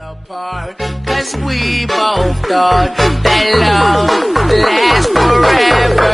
apart Cause we both thought that love lasts forever.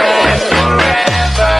Lasts forever.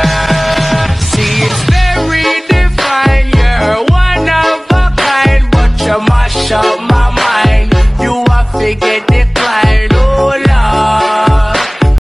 See it's very divine. You're one of a kind. But you mash up my mind. You are figured it